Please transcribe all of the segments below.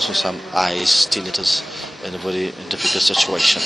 also some eyes. Still, it is in a very difficult situation.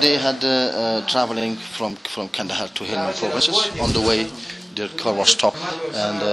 They had uh, uh, traveling from from Kandahar to Helmand provinces. On the way, their car was stopped and. Uh,